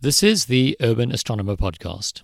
This is the Urban Astronomer Podcast.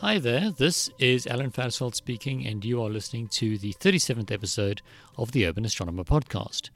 Hi there, this is Alan Farsfeld speaking, and you are listening to the 37th episode of the Urban Astronomer Podcast.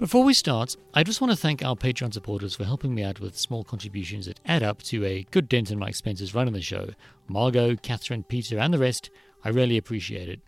Before we start, I just want to thank our Patreon supporters for helping me out with small contributions that add up to a good dent in my expenses running the show. Margot, Catherine, Peter, and the rest, I really appreciate it.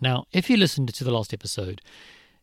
Now, if you listened to the last episode,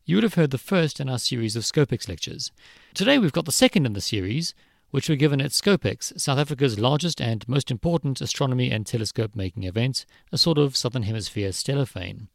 you would have heard the first in our series of Scopex lectures. Today we've got the second in the series, which were given at Scopex, South Africa's largest and most important astronomy and telescope making event, a sort of Southern Hemisphere Stellafane.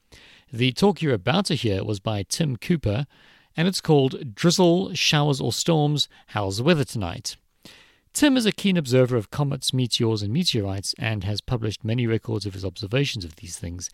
The talk you're about to hear was by Tim Cooper, and it's called Drizzle, Showers or Storms How's the Weather Tonight? Tim is a keen observer of comets, meteors, and meteorites and has published many records of his observations of these things,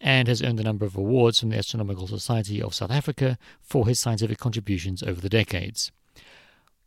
and has earned a number of awards from the Astronomical Society of South Africa for his scientific contributions over the decades.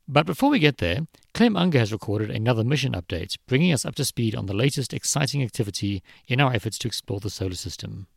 But before we get there, Clem Unger has recorded another mission update, bringing us up to speed on the latest exciting activity in our efforts to explore the solar system.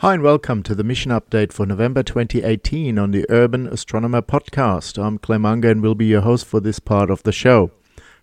Hi and welcome to the mission update for November 2018 on the Urban Astronomer podcast. I'm Clem Unger and will be your host for this part of the show.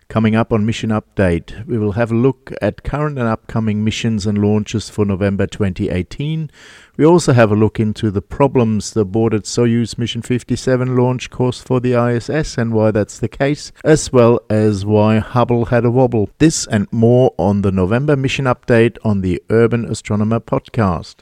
Coming up on Mission Update, we will have a look at current and upcoming missions and launches for November 2018. We also have a look into the problems the aborted Soyuz Mission 57 launch caused for the ISS and why that's the case, as well as why Hubble had a wobble. This and more on the November Mission Update on the Urban Astronomer podcast.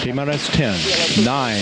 T minus 10, 9,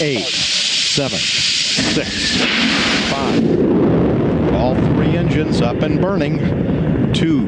8, 7, 6, 5 all three engines up and burning. Two,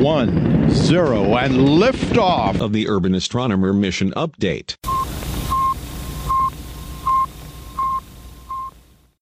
one, zero, and liftoff of the Urban Astronomer mission update.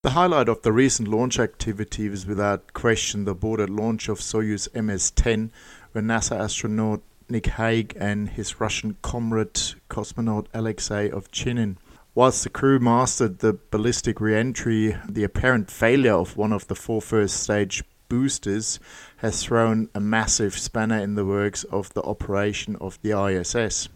The highlight of the recent launch activity was without question the aborted launch of Soyuz MS 10, where NASA astronaut Nick Hague and his Russian comrade cosmonaut Alexei Ovchinin Whilst the crew mastered the ballistic re-entry, the apparent failure of one of the four first stage boosters has thrown a massive spanner in the works of the operation of the ISS.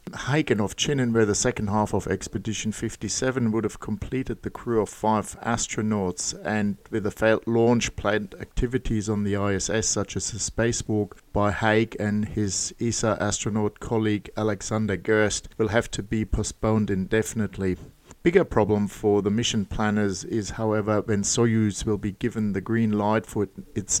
Hague and Ovchinin, where the second half of Expedition 57 would have completed the crew of five astronauts, and with the failed launch planned activities on the ISS, such as a spacewalk by Hague and his ESA astronaut colleague Alexander Gerst, will have to be postponed indefinitely bigger problem for the mission planners is, however, when Soyuz will be given the green light for its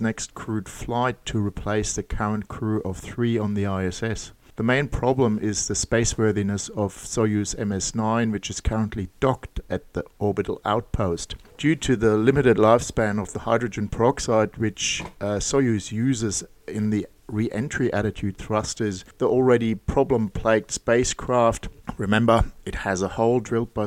next crewed flight to replace the current crew of three on the ISS. The main problem is the spaceworthiness of Soyuz MS-9, which is currently docked at the orbital outpost. Due to the limited lifespan of the hydrogen peroxide which uh, Soyuz uses in the re-entry attitude thrusters, the already problem-plagued spacecraft. Remember, it has a hole drilled by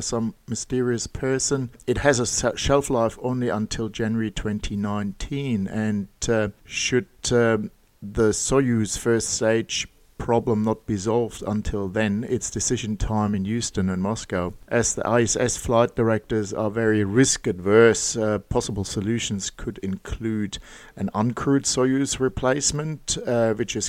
some mysterious person. It has a shelf life only until January 2019, and uh, should uh, the Soyuz first stage problem not be solved until then, it's decision time in Houston and Moscow. As the ISS flight directors are very risk adverse, uh, possible solutions could include an uncrewed Soyuz replacement, uh, which is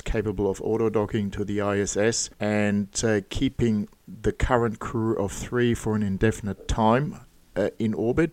capable of auto docking to the ISS and uh, keeping the current crew of three for an indefinite time uh, in orbit.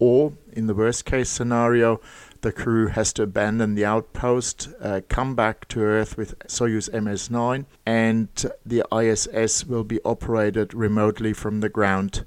Or, in the worst case scenario, the crew has to abandon the outpost, uh, come back to Earth with Soyuz MS 9, and the ISS will be operated remotely from the ground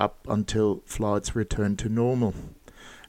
up until flights return to normal.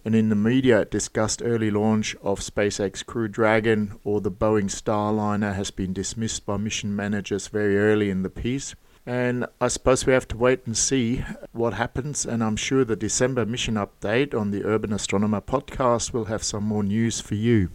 And in the media, discussed early launch of SpaceX Crew Dragon or the Boeing Starliner has been dismissed by mission managers very early in the piece. And I suppose we have to wait and see what happens. And I'm sure the December mission update on the Urban Astronomer podcast will have some more news for you.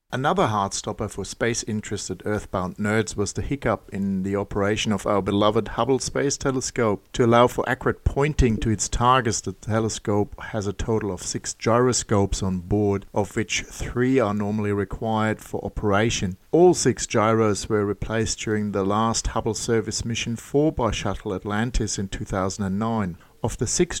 Another hard stopper for space interested Earthbound nerds was the hiccup in the operation of our beloved Hubble Space Telescope. To allow for accurate pointing to its targets, the telescope has a total of six gyroscopes on board, of which three are normally required for operation. All six gyros were replaced during the last Hubble service mission 4 by Shuttle Atlantis in 2009. Of the six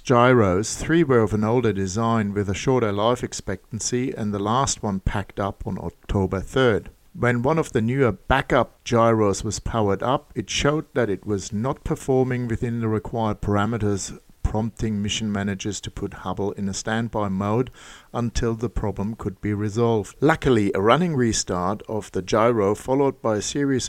gyros, three were of an older design with a shorter life expectancy, and the last one packed up on October 3rd. When one of the newer backup gyros was powered up, it showed that it was not performing within the required parameters prompting mission managers to put Hubble in a standby mode until the problem could be resolved. Luckily, a running restart of the gyro followed by a series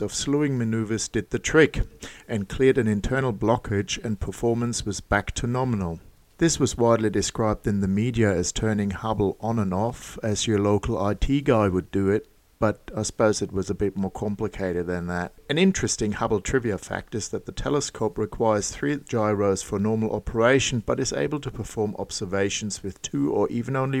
of slewing maneuvers did the trick and cleared an internal blockage and performance was back to nominal. This was widely described in the media as turning Hubble on and off, as your local IT guy would do it, but I suppose it was a bit more complicated than that. An interesting Hubble trivia fact is that the telescope requires three gyros for normal operation, but is able to perform observations with two or even only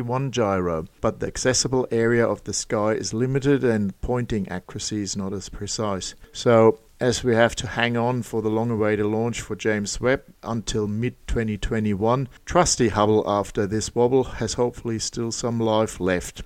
one gyro. But the accessible area of the sky is limited and pointing accuracy is not as precise. So, as we have to hang on for the long awaited launch for James Webb until mid 2021, trusty Hubble after this wobble has hopefully still some life left.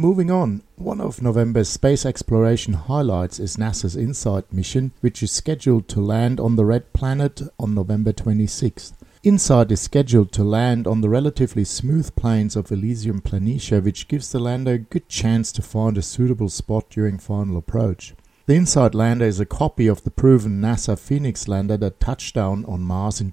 Moving on, one of November's space exploration highlights is NASA's InSight mission, which is scheduled to land on the Red Planet on November 26th. InSight is scheduled to land on the relatively smooth plains of Elysium Planitia, which gives the lander a good chance to find a suitable spot during final approach. The InSight lander is a copy of the proven NASA Phoenix lander that touched down on Mars in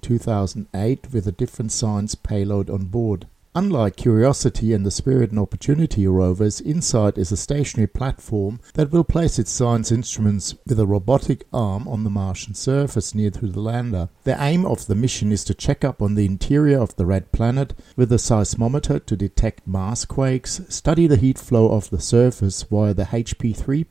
2008 with a different science payload on board. Unlike Curiosity and the Spirit and Opportunity rovers, InSight is a stationary platform that will place its science instruments with a robotic arm on the Martian surface near to the lander. The aim of the mission is to check up on the interior of the red planet with a seismometer to detect Mars quakes, study the heat flow of the surface via the HP3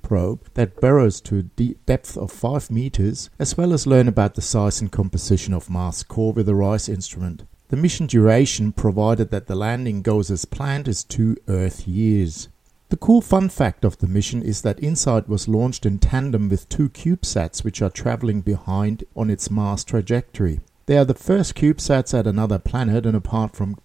probe that burrows to a depth of 5 meters, as well as learn about the size and composition of Mars' core with the RISE instrument. The mission duration, provided that the landing goes as planned, is two Earth years. The cool fun fact of the mission is that InSight was launched in tandem with two CubeSats which are traveling behind on its Mars trajectory. They are the first CubeSats at another planet and apart from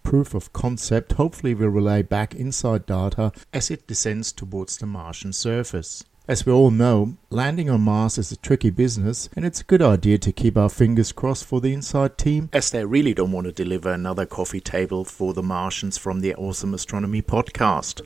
proof of concept, hopefully will relay back InSight data as it descends towards the Martian surface. As we all know, landing on Mars is a tricky business, and it's a good idea to keep our fingers crossed for the InSight team, as they really don't want to deliver another coffee table for the Martians from the Awesome Astronomy podcast.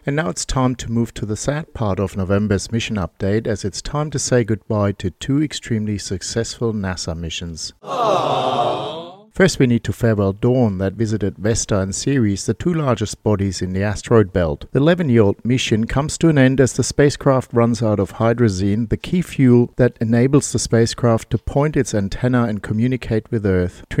And now it's time to move to the sad part of November's mission update, as it's time to say goodbye to two extremely successful NASA missions. Aww. First, we need to farewell Dawn, that visited Vesta and Ceres, the two largest bodies in the asteroid belt. The 11 year old mission comes to an end as the spacecraft runs out of hydrazine, the key fuel that enables the spacecraft to point its antenna and communicate with Earth. To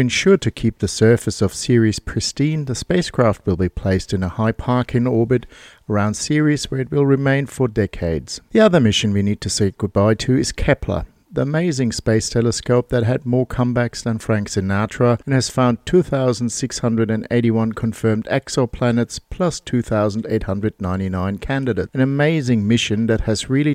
ensure to keep the surface of Ceres pristine, the spacecraft will be placed in a high Parkin orbit around Ceres where it will remain for decades. The other mission we need to say goodbye to is Kepler the amazing space telescope that had more comebacks than Frank Sinatra and has found 2,681 confirmed exoplanets plus 2,899 candidates. An amazing mission that has really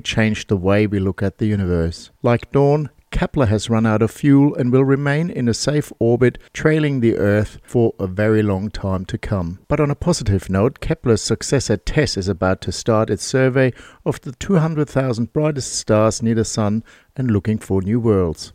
changed the way we look at the universe. Like Dawn, Kepler has run out of fuel and will remain in a safe orbit trailing the Earth for a very long time to come. But on a positive note, Kepler's successor TESS is about to start its survey of the 200,000 brightest stars near the Sun and looking for new worlds.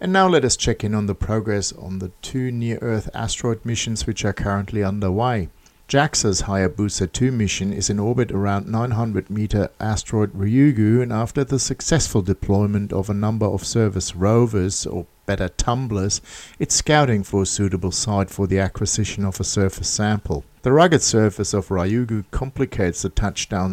And now let us check in on the progress on the two near Earth asteroid missions which are currently underway. JAXA's Hayabusa 2 mission is in orbit around 900 meter asteroid Ryugu and after the successful deployment of a number of service rovers or better tumblers, it's scouting for a suitable site for the acquisition of a surface sample. The rugged surface of Ryugu complicates the touchdown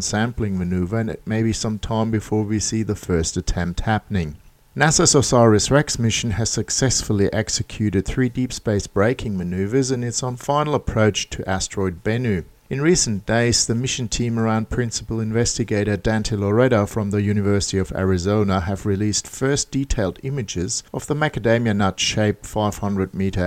sampling maneuver and it may be some time before we see the first attempt happening. NASA's OSIRIS-REx mission has successfully executed three deep space braking maneuvers and is on final approach to asteroid Bennu. In recent days, the mission team around principal investigator Dante Lauretta from the University of Arizona have released first detailed images of the macadamia nut shaped 500 meter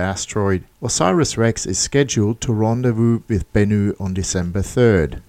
asteroid. OSIRIS REx is scheduled to rendezvous with Bennu on December 3rd.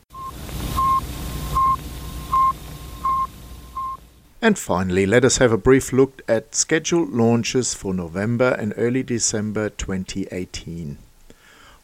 And finally, let us have a brief look at scheduled launches for November and early December 2018.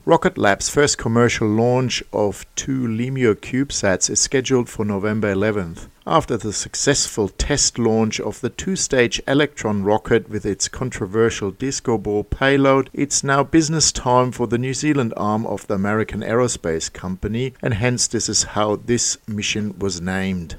Rocket Lab's first commercial launch of two Lemur CubeSats is scheduled for November 11th. After the successful test launch of the two stage Electron rocket with its controversial disco ball payload, it's now business time for the New Zealand arm of the American Aerospace Company, and hence this is how this mission was named.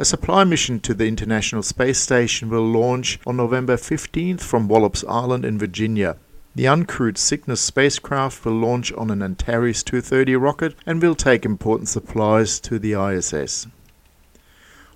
A supply mission to the International Space Station will launch on November 15th from Wallops Island in Virginia. The uncrewed Cygnus spacecraft will launch on an Antares 230 rocket and will take important supplies to the ISS.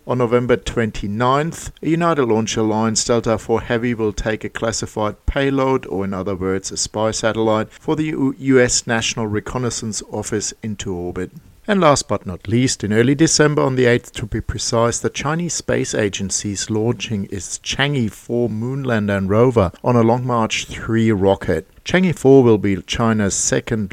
On November 29th, a United Launch Alliance Delta IV Heavy will take a classified payload, or in other words, a spy satellite, for the U- US National Reconnaissance Office into orbit. And last but not least, in early December, on the 8th to be precise, the Chinese Space Agency is launching its Chang'e 4 moonlander and rover on a Long March 3 rocket. Chang'e 4 will be China's second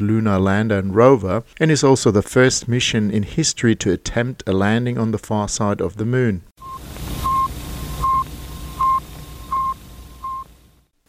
lunar lander and rover and is also the first mission in history to attempt a landing on the far side of the moon.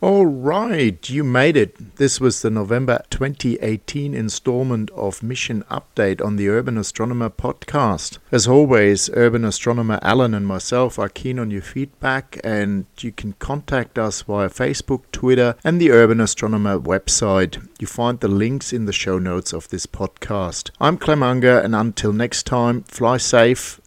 All right, you made it. This was the November 2018 installment of Mission Update on the Urban Astronomer podcast. As always, Urban Astronomer Alan and myself are keen on your feedback, and you can contact us via Facebook, Twitter, and the Urban Astronomer website. You find the links in the show notes of this podcast. I'm Clem Unger, and until next time, fly safe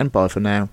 and bye for now.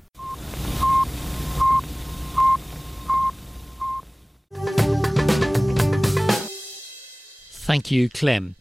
Thank you, Clem.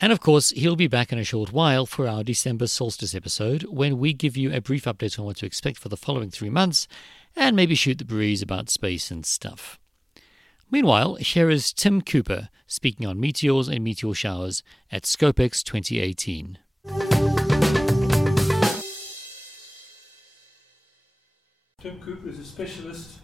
And of course, he'll be back in a short while for our December solstice episode when we give you a brief update on what to expect for the following three months and maybe shoot the breeze about space and stuff. Meanwhile, here is Tim Cooper speaking on meteors and meteor showers at Scopex 2018. Tim Cooper is a specialist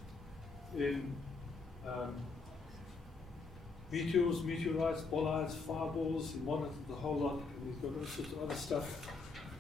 in um, meteors, meteorites, bolides, fireballs. He monitors the whole lot, and he's got all sorts of other stuff,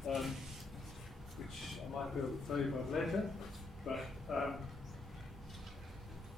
um, which I might be able to tell you about later. But um,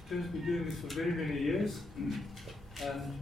Tim's been doing this for very many years, and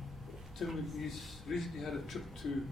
Tim he's recently had a trip to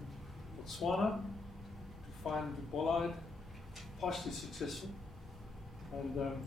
Botswana to find the bolide, partially successful. And um,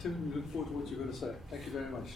Tim, we look forward to what you're going to say. Thank you very much.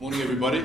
Morning, everybody.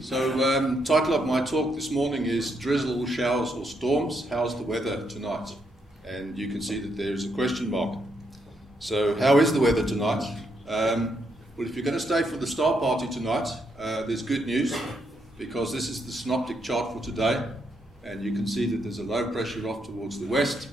So, um, title of my talk this morning is Drizzle, Showers or Storms. How's the weather tonight? And you can see that there is a question mark. So, how is the weather tonight? Um, well, if you're going to stay for the star party tonight, uh, there's good news because this is the synoptic chart for today. And you can see that there's a low pressure off towards the west,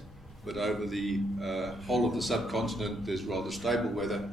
but over the uh, whole of the subcontinent, there's rather stable weather.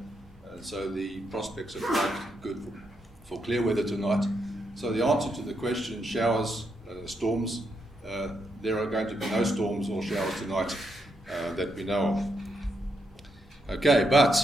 And so the prospects are quite good for for clear weather tonight. So the answer to the question, showers, uh, storms, uh, there are going to be no storms or showers tonight uh, that we know of. Okay, but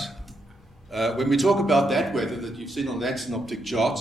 uh, when we talk about that weather that you've seen on that synoptic chart,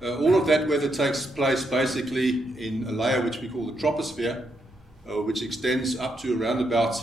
uh, all of that weather takes place basically in a layer which we call the troposphere, uh, which extends up to around about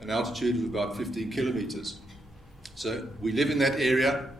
an altitude of about 15 kilometers. So we live in that area.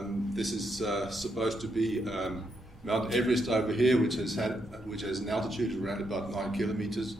Um, this is uh, supposed to be um, Mount Everest over here, which has had which has an altitude of around about nine kilometers.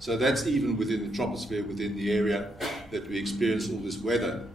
So that's even within the troposphere, within the area that we experience all this weather.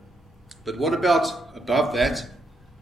But what about above that?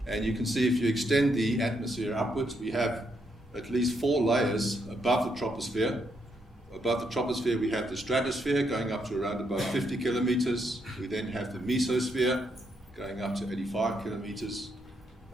And you can see if you extend the atmosphere upwards, we have at least four layers above the troposphere. Above the troposphere, we have the stratosphere going up to around about 50 kilometers. We then have the mesosphere, going up to 85 kilometers.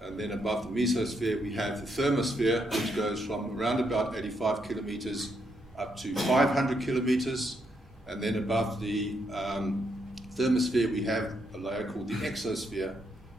And then above the mesosphere, we have the thermosphere, which goes from around about 85 kilometers up to 500 kilometers. And then above the um, thermosphere, we have a layer called the exosphere,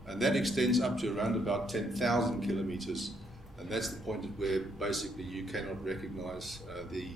and that extends up to around about 10,000 kilometers. And that's the point at where basically you cannot recognize uh, the,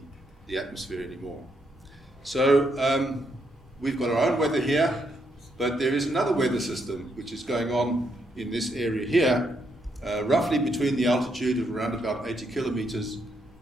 the atmosphere anymore. So um, we've got our own weather here. But there is another weather system which is going on in this area here, uh, roughly between the altitude of around about 80 kilometers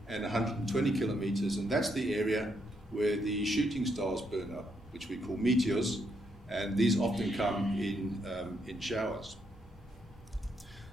and 120 kilometers, and that's the area where the shooting stars burn up, which we call meteors, and these often come in, um, in showers.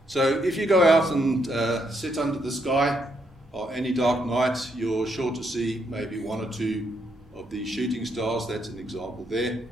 So if you go out and uh, sit under the sky or any dark night, you're sure to see maybe one or two of these shooting stars. That's an example there.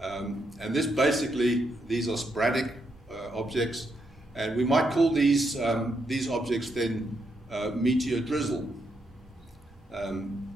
Um, and this basically, these are sporadic objects, and we might call these, um, these objects then uh, meteor drizzle. Um,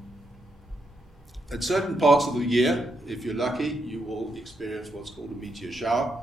at certain parts of the year, if you're lucky, you will experience what's called a meteor shower.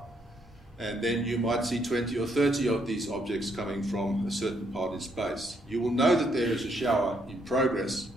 And then you might see 20 or 30 of these objects coming from a certain part in space. You will know that there is a shower in progress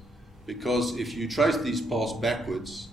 because if you trace these paths backwards,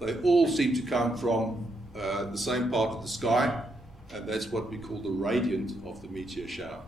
they all seem to come from uh, the same part of the sky, and that's what we call the radiant of the meteor shower.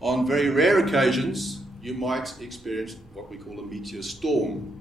On very rare occasions, you might experience what we call a meteor storm.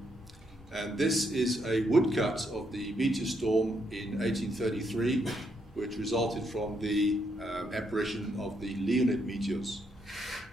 And this is a woodcut of the meteor storm in 1833, which resulted from the um, apparition of the Leonid meteors.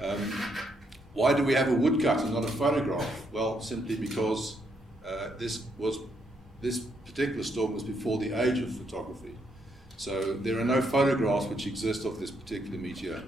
Um, why do we have a woodcut and not a photograph? Well, simply because uh, this was this particular storm was before the age of photography. So there are no photographs which exist of this particular meteor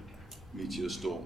meteor storm.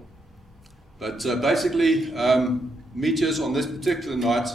But uh, basically, um, meteors on this particular night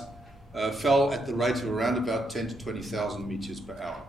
uh, fell at the rate of around about 10 to 20,000 meteors per hour.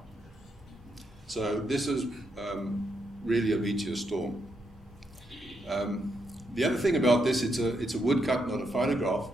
So this is um, really a meteor storm. Um, the other thing about this, it's a, it's a woodcut, not a photograph.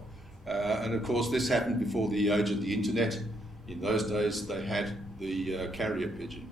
Uh, and of course, this happened before the age of the internet. In those days, they had the uh, carrier pigeon.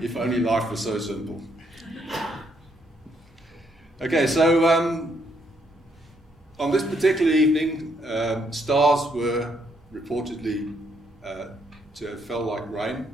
if only life was so simple. Okay, so um, on this particular evening, um, stars were reportedly uh, to have fell like rain.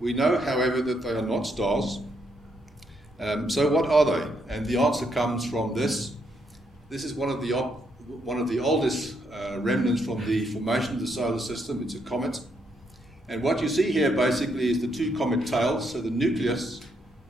We know, however, that they are not stars. Um, so, what are they? And the answer comes from this. This is one of the op- one of the oldest uh, remnants from the formation of the solar system. It's a comet, and what you see here basically is the two comet tails. So the nucleus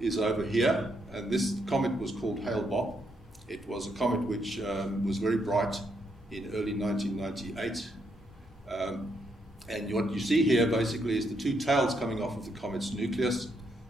is over here, and this comet was called Hale-Bopp. It was a comet which um, was very bright in early 1998. Um, and what you see here basically is the two tails coming off of the comet's nucleus.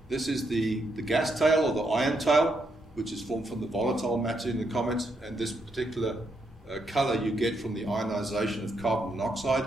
This is the, the gas tail or the ion tail, which is formed from the volatile matter in the comet, and this particular uh, color you get from the ionization of carbon monoxide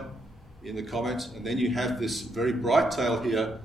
in the comet. And then you have this very bright tail here,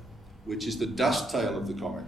which is the dust tail of the comet.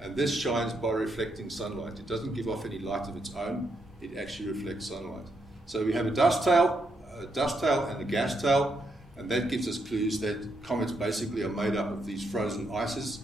And this shines by reflecting sunlight. It doesn't give off any light of its own, it actually reflects sunlight. So we have a dust tail, a dust tail, and a gas tail, and that gives us clues that comets basically are made up of these frozen ices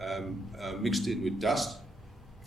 um, uh, mixed in with dust.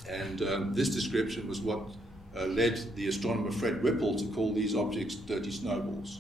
And um, this description was what uh, led the astronomer Fred Whipple to call these objects dirty snowballs.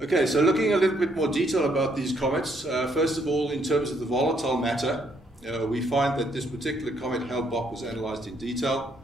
Okay, so looking a little bit more detail about these comets, uh, first of all, in terms of the volatile matter, uh, we find that this particular comet Hale-Bopp was analysed in detail,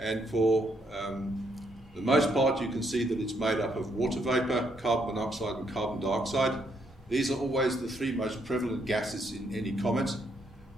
and for um, the most part, you can see that it's made up of water vapour, carbon monoxide, and carbon dioxide. These are always the three most prevalent gases in any comet.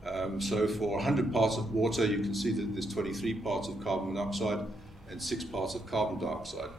Um, so for 100 parts of water, you can see that there's 23 parts of carbon monoxide and 6 parts of carbon dioxide.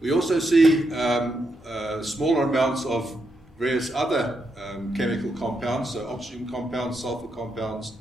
We also see um, uh, smaller amounts of various other um, chemical compounds, so oxygen compounds, sulfur compounds,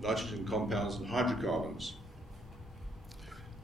nitrogen compounds, and hydrocarbons.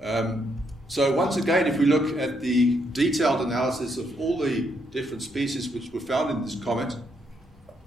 Um, so once again, if we look at the detailed analysis of all the different species which were found in this comet,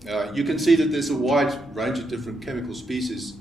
uh, you can see that there's a wide range of different chemical species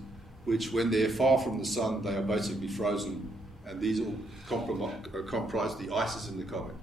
which, when they're far from the sun, they are basically frozen, and these all uh, comprise the ices in the comet.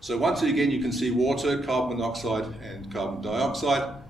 So once again, you can see water, carbon monoxide, and carbon dioxide.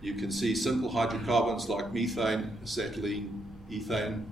You can see simple hydrocarbons like methane, acetylene, ethane.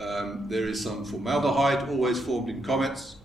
Um, there is some formaldehyde, always formed in comets.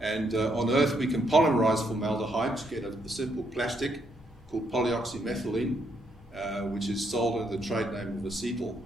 And uh, on Earth, we can polymerize formaldehyde to get a, a simple plastic called polyoxymethylene, uh, which is sold under the trade name of acetal.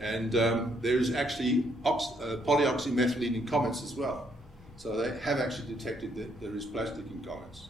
And um, there is actually ox- uh, polyoxymethylene in comets as well. So they have actually detected that there is plastic in comets.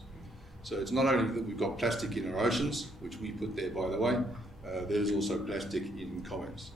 So it's not only that we've got plastic in our oceans, which we put there, by the way, uh, there's also plastic in comets.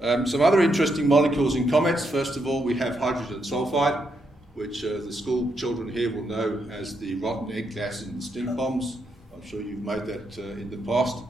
Um, some other interesting molecules in comets. First of all, we have hydrogen sulfide, which uh, the school children here will know as the rotten egg gas in the stink bombs. I'm sure you've made that uh, in the past,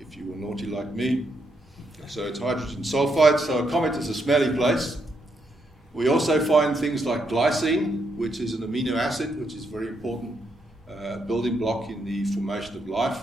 if you were naughty like me. So it's hydrogen sulfide. So a comet is a smelly place. We also find things like glycine, which is an amino acid, which is a very important uh, building block in the formation of life.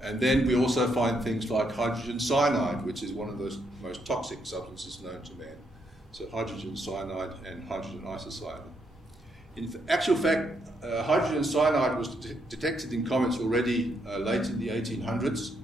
And then we also find things like hydrogen cyanide, which is one of the most toxic substances known to man. So hydrogen cyanide and hydrogen isocyanate. In actual fact, uh, hydrogen cyanide was de- detected in comets already uh, late in the 1800s.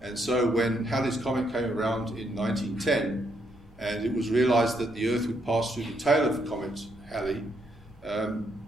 And so when Halley's Comet came around in 1910, and it was realized that the Earth would pass through the tail of the comet Halley, um,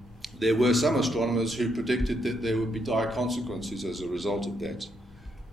there were some astronomers who predicted that there would be dire consequences as a result of that.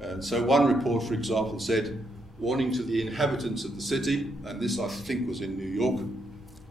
And so one report, for example, said, warning to the inhabitants of the city, and this I think was in New York,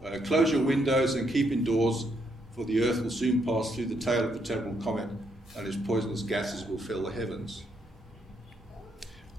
uh, close your windows and keep indoors, for the earth will soon pass through the tail of the terrible comet, and its poisonous gases will fill the heavens.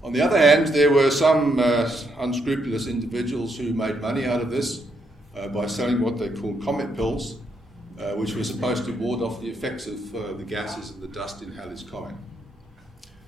On the other hand, there were some uh, unscrupulous individuals who made money out of this uh, by selling what they called comet pills, uh, which were supposed to ward off the effects of uh, the gases and the dust in Halley's Comet.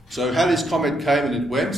So Halley's Comet came and it went.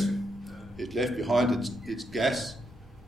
It left behind its, its gas.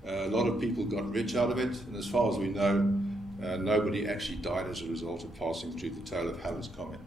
Uh, a lot of people got rich out of it, and as far as we know, uh, nobody actually died as a result of passing through the tail of Halley's Comet.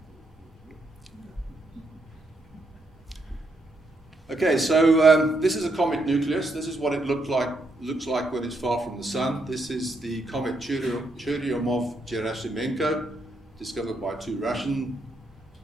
Okay, so um, this is a comet nucleus. This is what it looked like, looks like when it's far from the sun. This is the comet Churyumov-Gerasimenko, discovered by two Russian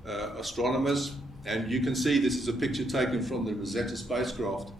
uh, astronomers. And you can see this is a picture taken from the Rosetta spacecraft.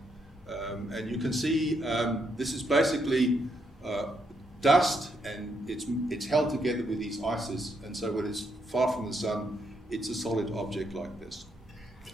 Um, and you can see um, this is basically uh, dust and it's, it's held together with these ices. And so when it's far from the sun, it's a solid object like this.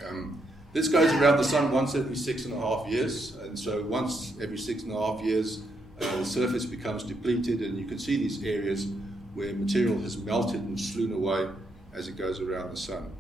Um, this goes around the sun once every six and a half years. And so once every six and a half years, uh, the surface becomes depleted, and you can see these areas where material has melted and swoon away as it goes around the sun.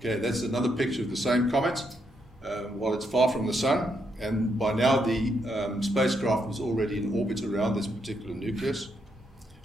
Okay, that's another picture of the same comet uh, while it's far from the sun. And by now, the um, spacecraft was already in orbit around this particular nucleus,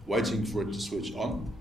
waiting for it to switch on.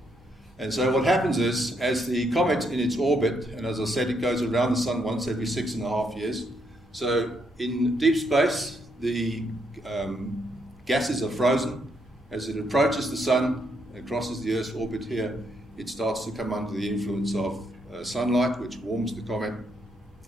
And so, what happens is, as the comet in its orbit, and as I said, it goes around the sun once every six and a half years. So, in deep space, the um, gases are frozen. As it approaches the sun and crosses the Earth's orbit here, it starts to come under the influence of uh, sunlight, which warms the comet.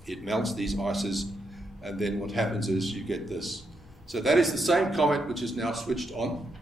It melts these ices, and then what happens is you get this. So that is the same comet which is now switched on.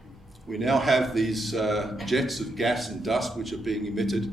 We now have these uh, jets of gas and dust which are being emitted,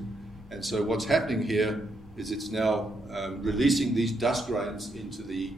and so what's happening here is it's now um, releasing these dust grains into the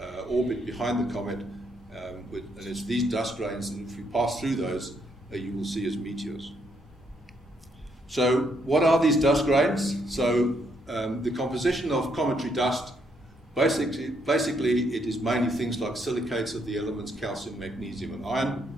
uh, orbit behind the comet, um, with, and it's these dust grains, and if you pass through those, uh, you will see as meteors. So, what are these dust grains? So, um, the composition of cometary dust basically, basically, it is mainly things like silicates of the elements calcium, magnesium, and iron.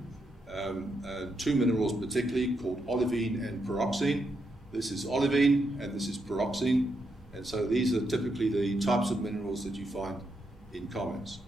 Um, uh, two minerals, particularly called olivine and pyroxene. This is olivine and this is pyroxene. And so, these are typically the types of minerals that you find in comets.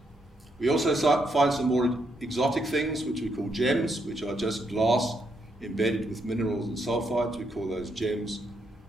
We also find some more exotic things, which we call gems, which are just glass embedded with minerals and sulfides. We call those gems.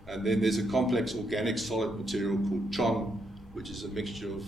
And then there's a complex organic solid material called CHON, which is a mixture of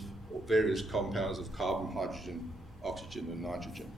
various compounds of carbon, hydrogen, oxygen, and nitrogen.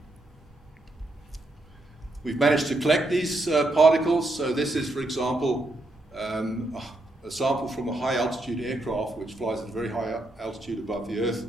We've managed to collect these uh, particles. So this is, for example, um, a sample from a high altitude aircraft which flies at a very high altitude above the Earth.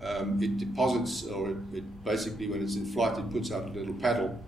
Um, it deposits, or it, it basically, when it's in flight, it puts out a little paddle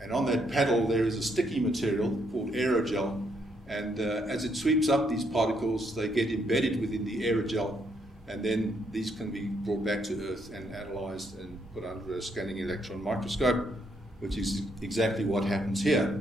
and on that paddle, there is a sticky material called aerogel. And uh, as it sweeps up these particles, they get embedded within the aerogel. And then these can be brought back to Earth and analyzed and put under a scanning electron microscope, which is exactly what happens here.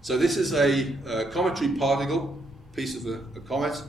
So, this is a, a cometary particle, piece of a, a comet.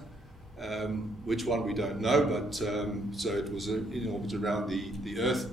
Um, which one we don't know, but um, so it was in orbit around the, the Earth.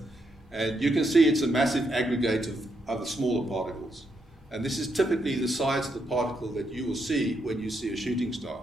And you can see it's a massive aggregate of other smaller particles. And this is typically the size of the particle that you will see when you see a shooting star.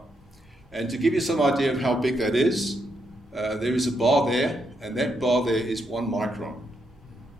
And to give you some idea of how big that is, uh, there is a bar there, and that bar there is one micron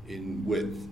in width.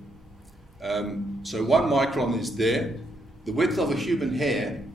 Um, so one micron is there. The width of a human hair,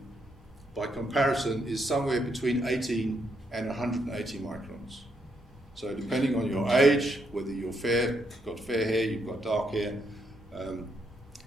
by comparison, is somewhere between 18 and 180 microns. So depending on your age, whether you're fair, got fair hair, you've got dark hair, um,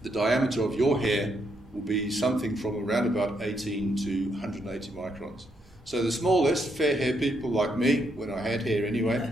the diameter of your hair will be something from around about 18 to 180 microns. So the smallest, fair hair people like me, when I had hair anyway,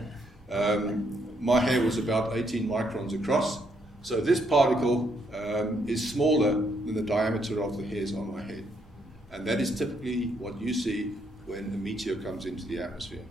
um, my hair was about 18 microns across. So this particle um, is smaller than the diameter of the hairs on my head. And that is typically what you see when a meteor comes into the atmosphere.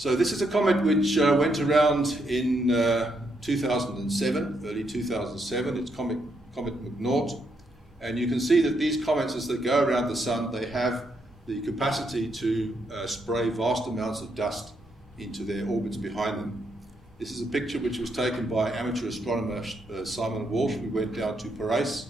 So this is a comet which uh, went around in uh, 2007, early 2007. It's Comet, Comet McNaught. And you can see that these comets, as they go around the sun, they have the capacity to uh, spray vast amounts of dust into their orbits behind them. This is a picture which was taken by amateur astronomer uh, Simon Walsh. We went down to Parys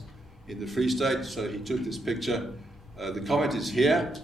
in the Free State, so he took this picture. Uh, the comet is here,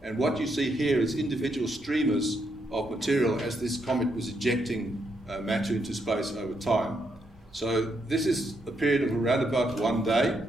and what you see here is individual streamers of material as this comet was ejecting uh, matter into space over time. So this is a period of around about one day.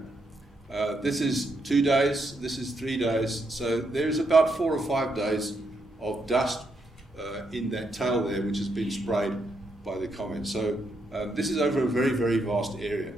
Uh, this is two days, this is three days. So there's about four or five days of dust uh, in that tail there, which has been sprayed by the comet. So um, this is over a very, very vast area.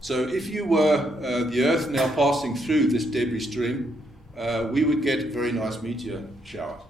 So if you were uh, the Earth now passing through this debris stream, uh, we would get very nice meteor shower.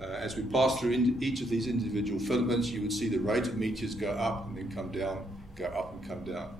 Uh, as we pass through each of these individual filaments, you would see the rate of meteors go up and then come down, go up and come down.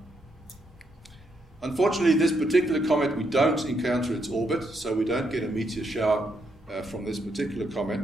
Unfortunately, this particular comet, we don't encounter its orbit, so we don't get a meteor shower uh, from this particular comet.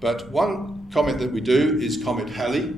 But one comet that we do is Comet Halley.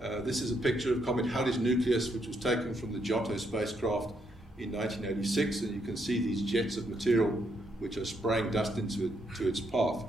Uh, this is a picture of Comet Halley's nucleus, which was taken from the Giotto spacecraft in 1986, and you can see these jets of material which are spraying dust into it, its path.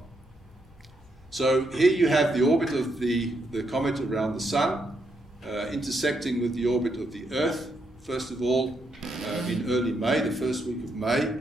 So here you have the orbit of the, the comet around the Sun, uh, intersecting with the orbit of the Earth. First of all, uh, in early May, the first week of May,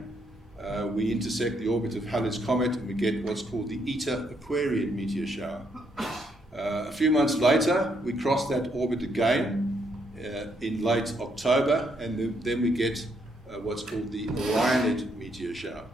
uh, we intersect the orbit of Halley's Comet and we get what's called the Eta Aquarian meteor shower. Uh, a few months later, we cross that orbit again uh, in late October, and the, then we get uh, what's called the Orionid meteor shower.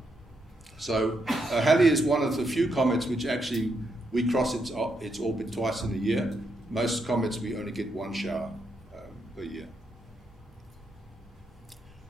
So Halley is one of the few comets which actually we cross its, its orbit twice in a year. Most comets we only get one shower um, per year.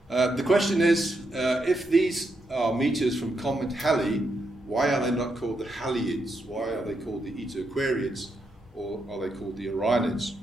Uh, the question is, uh, if these are meteors from Comet Halley, why are they not called the Hallyids? Why are they called the Eta Aquariids? Or are they called the Orionids?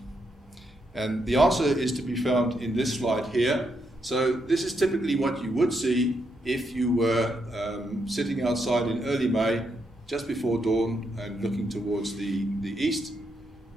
And the answer is to be found in this slide here. So this is typically what you would see if you were um, sitting outside in early May, just before dawn, and looking towards the, the east,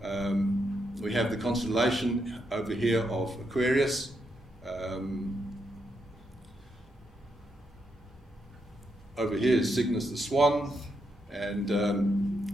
um, we have the constellation over here of Aquarius. Um, over here is Cygnus the Swan, and um,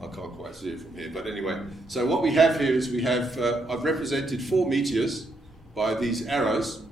I can't quite see it from here, but anyway. So what we have here is we have, uh, I've represented four meteors by these arrows,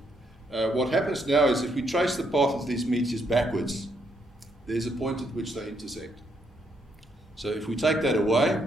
uh, what happens now is if we trace the path of these meteors backwards, there's a point at which they intersect. So if we take that away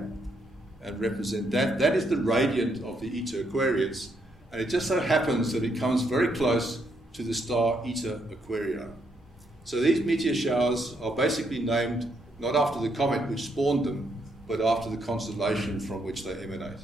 and represent that, that is the radiant of the Eta Aquarius, and it just so happens that it comes very close to the star Eta Aquarii. So these meteor showers are basically named not after the comet which spawned them, but after the constellation from which they emanate.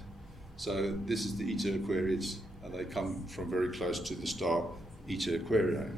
So this is the Eta Aquarius, and they come from very close to the star Eta Aquarii.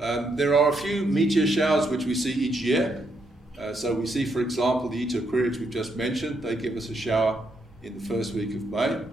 Um, there are a few meteor showers which we see each year. Uh, so we see, for example, the Eta Aquariids we've just mentioned. They give us a shower in the first week of May.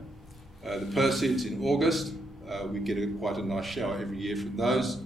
Uh, the Perseids in August. Uh, we get a, quite a nice shower every year from those.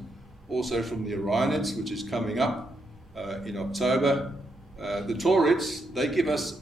Also from the Orionids, which is coming up uh, in October. Uh, the Taurids, they give us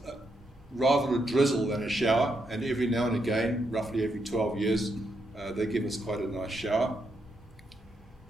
rather a drizzle than a shower, and every now and again, roughly every 12 years, uh, they give us quite a nice shower.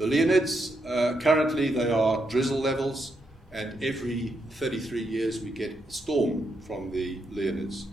The Leonids, uh, currently they are drizzle levels. and every 33 years we get a storm from the Leonids.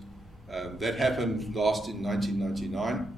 Um, that happened last in 1999,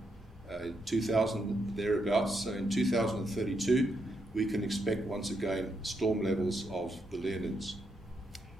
uh, 2000 thereabouts. So in 2032, we can expect once again storm levels of the Leonids.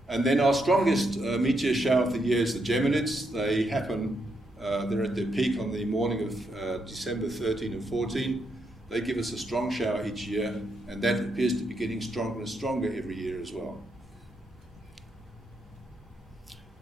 And then our strongest uh, meteor shower of the year is the Geminids. They happen, uh, they're at their peak on the morning of uh, December 13 and 14. They give us a strong shower each year, and that appears to be getting stronger and stronger every year as well.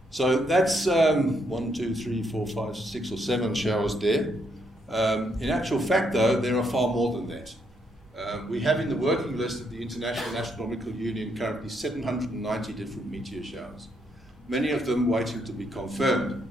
So that's um, one, two, three, four, five, six, or seven showers there. Um, in actual fact, though, there are far more than that. Uh, we have in the working list of the International Astronomical Union currently 790 different meteor showers, many of them waiting to be confirmed.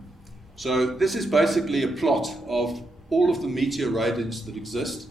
So, this is basically a plot of all of the meteor radiants that exist,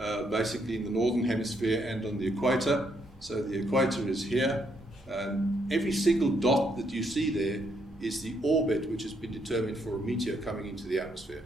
uh, basically in the northern hemisphere and on the equator. So, the equator is here, and every single dot that you see there is the orbit which has been determined for a meteor coming into the atmosphere.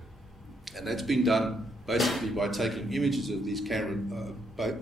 And that's been done basically by taking images of these camera, uh, by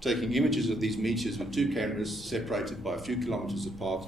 taking images of these meteors with two cameras separated by a few kilometers apart,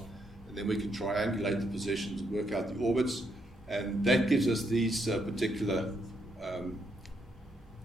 and then we can triangulate the positions and work out the orbits, and that gives us these uh, particular um,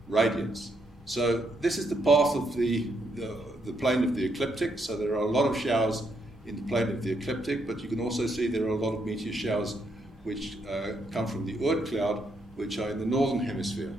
radiants. So this is the path of the, the, the plane of the ecliptic. So there are a lot of showers in the plane of the ecliptic, but you can also see there are a lot of meteor showers which uh, come from the Oort cloud, which are in the northern hemisphere.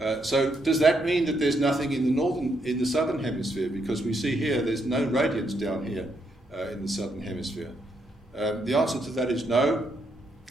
Uh, so does that mean that there's nothing in the northern, in the southern hemisphere? Because we see here there's no radiants down here uh, in the southern hemisphere. Um, the answer to that is no.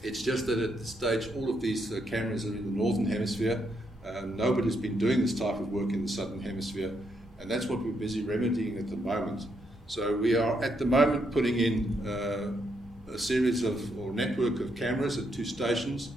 It's just that at this stage all of these uh, cameras are in the northern hemisphere. Um, nobody's been doing this type of work in the southern hemisphere, and that's what we're busy remedying at the moment. So we are at the moment putting in uh, a series of or network of cameras at two stations.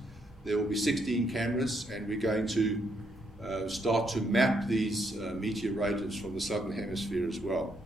There will be 16 cameras, and we're going to uh, start to map these uh, meteor from the southern hemisphere as well.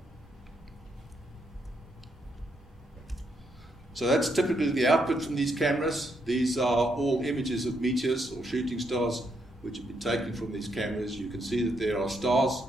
So that's typically the output from these cameras. These are all images of meteors or shooting stars which have been taken from these cameras. You can see that there are stars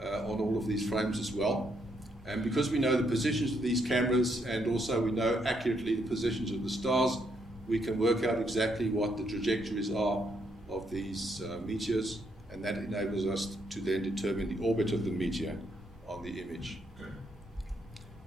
uh, on all of these frames as well. And because we know the positions of these cameras and also we know accurately the positions of the stars, we can work out exactly what the trajectories are of these uh, meteors, and that enables us to then determine the orbit of the meteor on the image.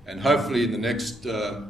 And hopefully, in the next uh,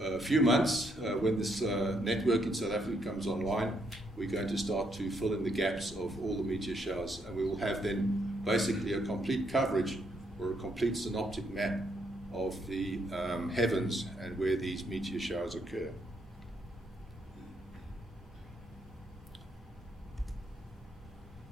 uh, few months, uh, when this uh, network in South Africa comes online, we're going to start to fill in the gaps of all the meteor showers, and we will have then basically a complete coverage or a complete synoptic map of the um, heavens and where these meteor showers occur.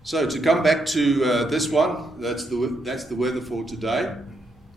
So to come back to uh, this one, that's the that's the weather for today.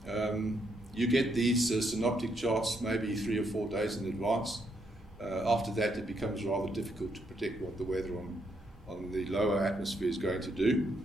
Um, you get these uh, synoptic charts maybe three or four days in advance. Uh, after that, it becomes rather difficult to predict what the weather on on the lower atmosphere is going to do.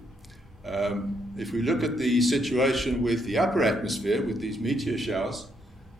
Um, if we look at the situation with the upper atmosphere, with these meteor showers,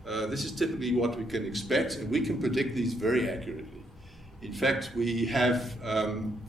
uh, this is typically what we can expect, and we can predict these very accurately. In fact, we have, um,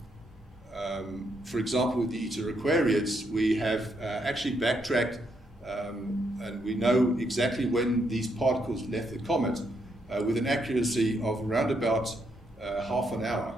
um, for example, with the Eta Aquariids, we have uh, actually backtracked um, and we know exactly when these particles left the comet uh, with an accuracy of around about uh, half an hour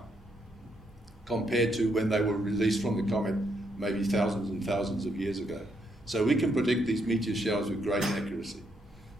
compared to when they were released from the comet maybe thousands and thousands of years ago. So we can predict these meteor showers with great accuracy.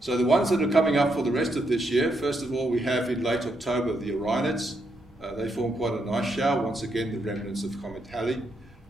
So the ones that are coming up for the rest of this year, first of all, we have in late October the Orionids. Uh, they form quite a nice shower, once again the remnants of Comet Halley.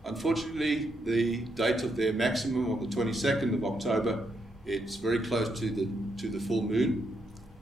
Unfortunately, the date of their maximum on the 22nd of October, it's very close to the, to the full moon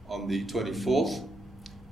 on the 24th.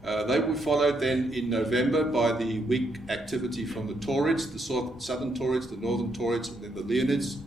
Uh, they were followed then in November by the weak activity from the Taurids, the southern Taurids, the northern Taurids, and then the Leonids.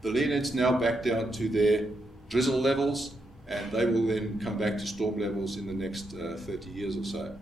The Leonids now back down to their drizzle levels, and they will then come back to storm levels in the next uh, 30 years or so.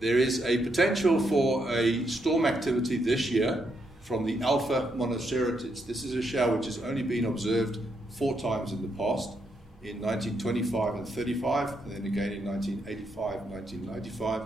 There is a potential for a storm activity this year from the Alpha Monoceratids. This is a shower which has only been observed four times in the past in 1925 and 35, and then again in 1985, 1995.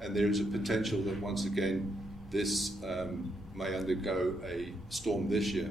And there is a potential that once again this um, may undergo a storm this year.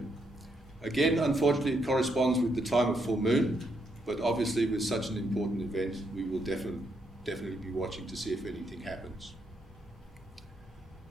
Again, unfortunately, it corresponds with the time of full moon. but obviously, with such an important event, we will definitely definitely be watching to see if anything happens.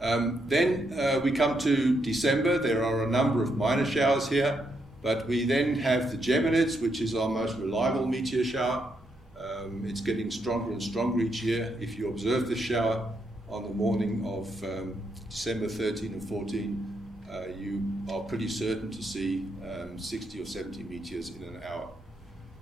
Um, then uh, we come to December. There are a number of minor showers here, but we then have the Geminids, which is our most reliable meteor shower. Um, it's getting stronger and stronger each year. If you observe the shower on the morning of um, December 13 and 14, uh, you are pretty certain to see um, 60 or 70 meteors in an hour.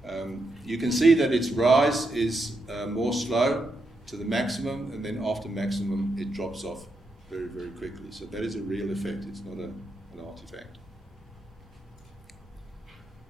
Um, you can see that its rise is uh, more slow to the maximum, and then after maximum, it drops off very, very quickly. So that is a real effect, it's not a, an artifact.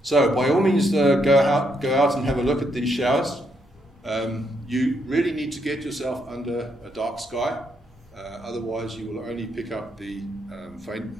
So, by all means, uh, go, out, go out and have a look at these showers. Um, you really need to get yourself under a dark sky, uh, otherwise, you will only pick up the um, faint,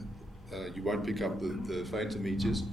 uh, you won't pick up the, the fainter meteors.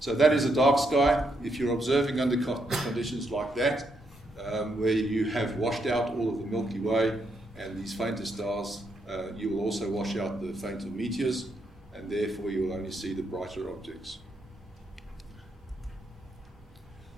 So, that is a dark sky. If you're observing under conditions like that, um, where you have washed out all of the Milky Way and these fainter stars, uh, you will also wash out the fainter meteors, and therefore you will only see the brighter objects.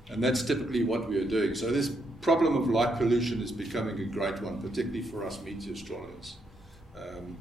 And that's typically what we are doing. So this problem of light pollution is becoming a great one, particularly for us meteor astronomers. Um,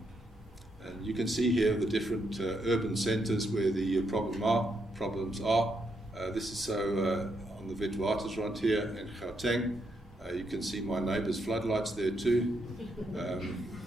and you can see here the different uh, urban centres where the uh, problem are, problems are. Uh, this is so uh, on the Witwatersrand here in Gauteng. Uh, you can see my neighbour's floodlights there too. Um,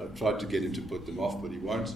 I've tried to get him to put them off, but he won't.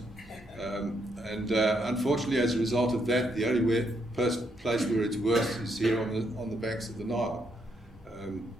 Um, and uh, unfortunately, as a result of that, the only way, place where it's worse is here on the, on the banks of the Nile. Um,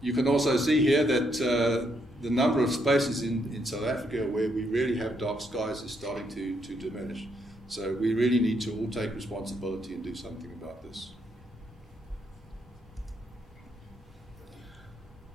you can also see here that uh, the number of spaces in, in South Africa where we really have dark skies is starting to, to diminish. So we really need to all take responsibility and do something about this.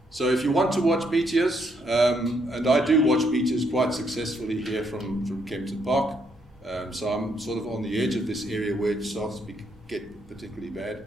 So if you want to watch meteors, um, and I do watch meteors quite successfully here from, from Kempton Park, um, so I'm sort of on the edge of this area where it starts to get particularly bad.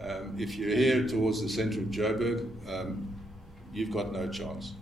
Um, if you're here towards the centre of Joburg, um, you've got no chance.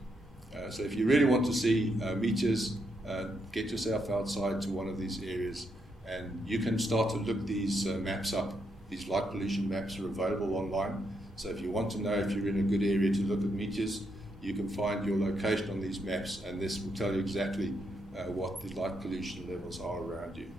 Uh, so if you really want to see uh, meteors, uh, get yourself outside to one of these areas, and you can start to look these uh, maps up. These light pollution maps are available online. So if you want to know if you're in a good area to look at meteors, you can find your location on these maps, and this will tell you exactly uh, what the light pollution levels are around you.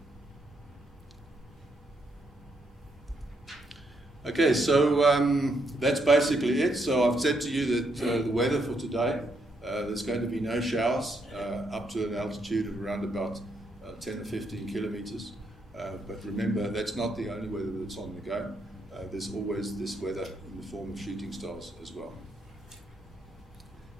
Okay, so um, that's basically it. So I've said to you that uh, the weather for today, uh, there's going to be no showers uh, up to an altitude of around about uh, 10 or 15 kilometers. Uh, but remember, that's not the only weather that's on the go uh, there's always this weather in the form of shooting stars as well.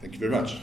Thank you very much.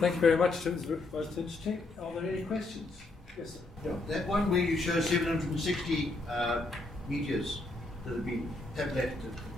Thank you very much, Tim. It's most interesting. Are there any questions? Yes, sir. Yeah, that one where you show 760 uh, meteors that have been tabulated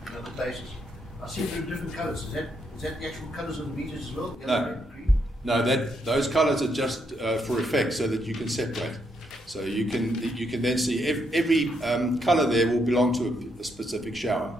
in other places, I see them in different colours. Is that, is that the actual colours of the meteors as well? No. No, that those colours are just uh, for effect, so that you can separate. So you can you can then see every, every um, colour there will belong to a, a, specific shower.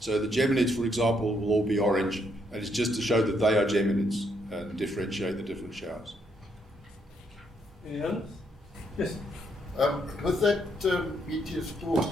So the Geminids, for example, will all be orange, and it's just to show that they are Geminids and differentiate the different showers. Any others? Yes. Um, with that um, meteor storm,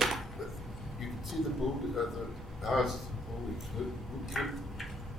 you can see the building, uh, the house. Would, would,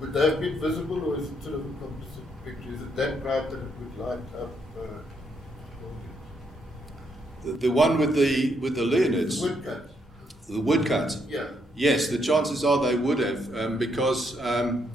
would, they have been visible, or is it sort of a composite? Picture? Is it that bright that it would light up? Uh, the, the one with the with the Leonids. The woodcut. The woodcut. Yeah. Yes, the chances are they would have um, because um,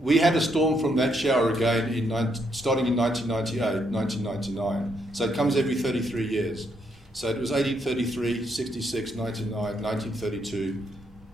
we had a storm from that shower again in 19, starting in 1998, 1999. So it comes every 33 years. So it was 1833, 66, 99, 1932,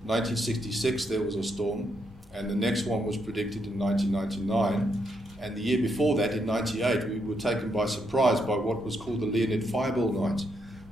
1966 there was a storm and the next one was predicted in 1999. And the year before that, in 98, we were taken by surprise by what was called the Leonid fireball night,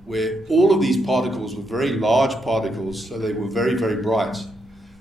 where all of these particles were very large particles, so they were very, very bright.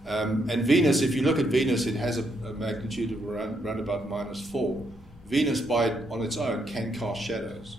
Um, and Venus, if you look at Venus, it has a, a magnitude of around, around about minus four. Venus, by on its own, can cast shadows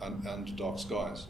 under dark skies.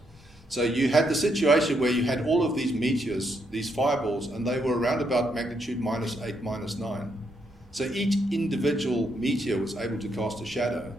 So you had the situation where you had all of these meteors, these fireballs, and they were around about magnitude minus 8, minus 9. So each individual meteor was able to cast a shadow.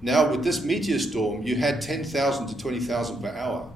Now, with this meteor storm, you had 10,000 to 20,000 per hour.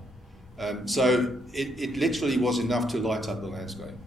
Um, so it, it literally was enough to light up the landscape.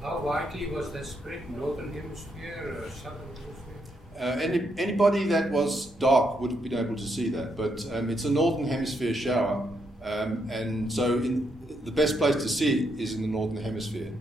How widely was that spread? Northern hemisphere or southern hemisphere? Uh, any, anybody that was dark would have been able to see that, but um, it's a northern hemisphere shower, um, and so in, the best place to see it is in the northern hemisphere.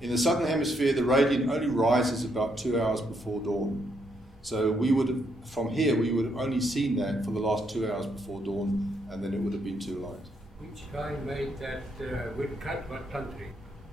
In the southern hemisphere, the radiant only rises about two hours before dawn. So we would have, from here, we would have only seen that for the last two hours before dawn, and then it would have been too light. Which guy made that uh, wind cut? What country?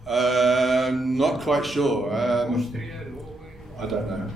Um, not quite sure. Um, Austria, Norway? I don't know.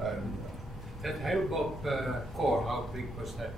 Um, That Hale-Bopp uh, core, how big was that uh,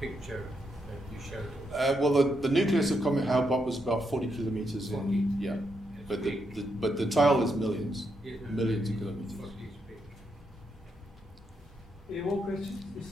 picture that you showed us? uh, well, the, the nucleus of Comet Hale-Bopp was about 40 kilometers 40. in. Yeah, It's but the, big. the but the tail is millions, Yeah, millions of kilometers. 40 is big. Any more questions? Yes.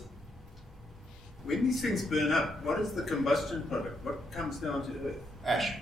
When these things burn up, what is the combustion product? What comes down to earth? Ash,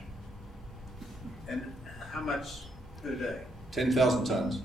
And how much per day? 10,000 tons.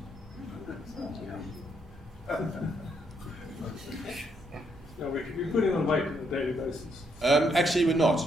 No, we can be putting on weight on a daily basis. Um, actually, we're not.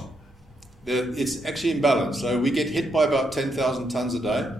It's actually in balance. So we get hit by about 10,000 tons a day,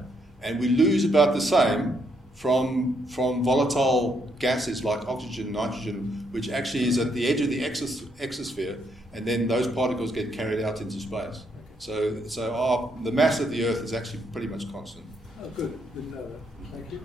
and we lose about the same from, from volatile gases like oxygen, nitrogen, which actually is at the edge of the exos, exosphere, and then those particles get carried out into space. So, so our, the mass of the Earth is actually pretty much constant. Oh, good. Didn't know that. Thank you.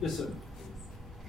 Yes, sir.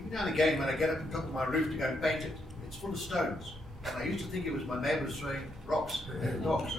Every now and again, when I get up on top of my roof to go and paint it, it's full of stones. And I used to think it was my neighbours throwing rocks at dogs.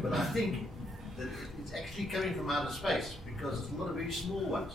But I think that it's actually coming from outer space because there's a lot of very small ones.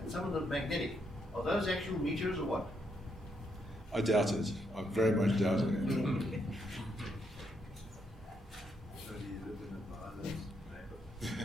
And some of them are magnetic. Are those actual meteors or what? I doubt it. I'm very much doubt it.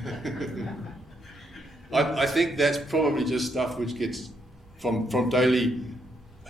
I, I think that's probably just stuff which gets from from daily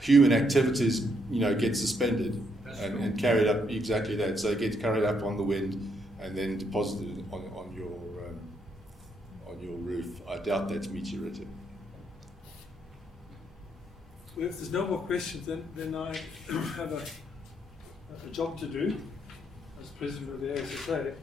human activities, you know, gets suspended and, and carried up exactly that. So it gets carried up on the wind and then deposited on, on your um, on your roof. I doubt that's meteoritic. Well, if there's no more questions, then, then I have a, a job to do as president of the ASSA.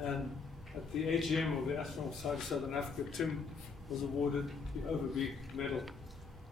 And at the AGM of the Astronomical Society of Southern Africa, Tim was awarded the Overbeek Medal.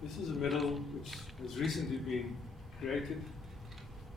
This is a medal which has recently been created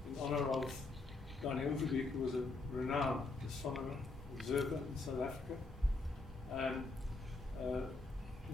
in honor of Danie Overbeek, who was a renowned astronomer, observer in South Africa. And uh,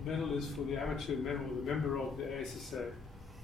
the medal is for the amateur member, the member of the ASSA,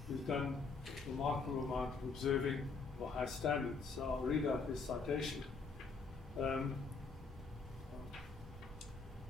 who's done a remarkable amount of observing of a high standards. So I'll read out this citation. Um,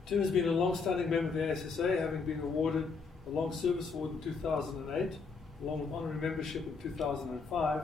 Tim has been a long-standing member of the ASSA, having been awarded a Long Service Award in 2008, along with honorary membership in 2005,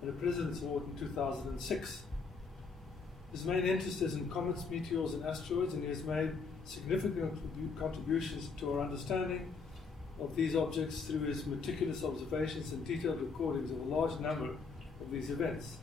and a President's Award in 2006. His main interest is in comets, meteors, and asteroids, and he has made significant contributions to our understanding of these objects through his meticulous observations and detailed recordings of a large number of these events.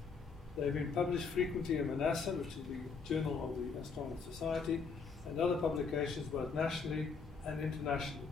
They have been published frequently in MNASSA, which is the Journal of the Astronomical Society, and other publications both nationally and internationally.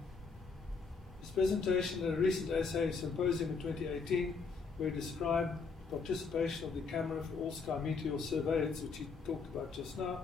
His presentation at a recent ASSA symposium in 2018, where he described participation of the Camera for All Sky Meteor Surveillance, which he talked about just now,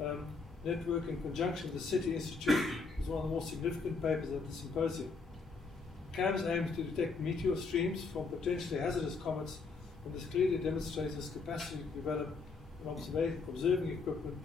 um, network in conjunction with the SETI Institute, is one of the more significant papers at the symposium. CAMS aims to detect meteor streams from potentially hazardous comets, and this clearly demonstrates its capacity to develop an observing equipment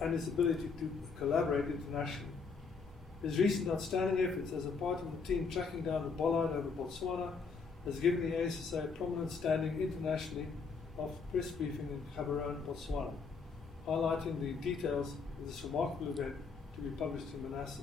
and its ability to collaborate internationally. His recent outstanding efforts as a part of the team tracking down the bolide over Botswana has given the ASSA a prominent standing internationally after press briefing in Gaborone, Botswana, highlighting the details of this remarkable event to be published in MNASSA.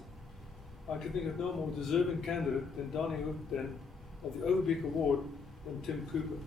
I can think of no more deserving candidate than Donny Hook than of the Overbeek Award than Tim Cooper.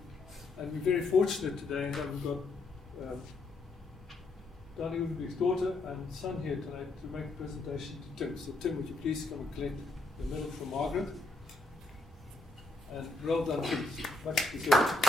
And we're very fortunate today in that we've got uh, Danie Overbeek's daughter and son here tonight to make a presentation to Tim. So Tim, would you please come and collect the medal from Margaret? And well done, Tim. Much deserved.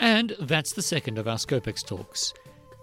And that's the second of our ScopeX talks.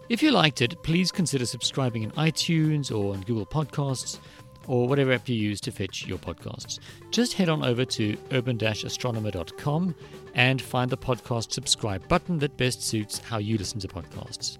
If you liked it, please consider subscribing in iTunes or on Google Podcasts or whatever app you use to fetch your podcasts. Just head on over to urban-astronomer.com and find the podcast subscribe button that best suits how you listen to podcasts.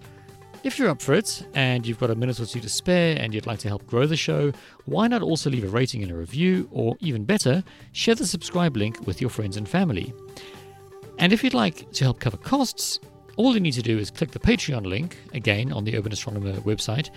If you're up for it and you've got a minute or two to spare and you'd like to help grow the show, why not also leave a rating and a review, or even better, share the subscribe link with your friends and family? And if you'd like to help cover costs, all you need to do is click the Patreon link, again on the Urban Astronomer website,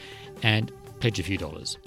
and pledge a few dollars.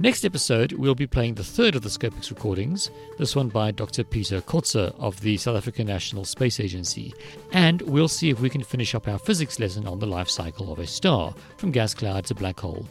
Next episode, we'll be playing the third of the ScopeX recordings, this one by Dr. Peter Kotzé of the South African National Space Agency, and we'll see if we can finish up our physics lesson on the life cycle of a star, from gas cloud to black hole.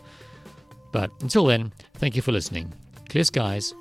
But until then, thank you for listening. Clear skies.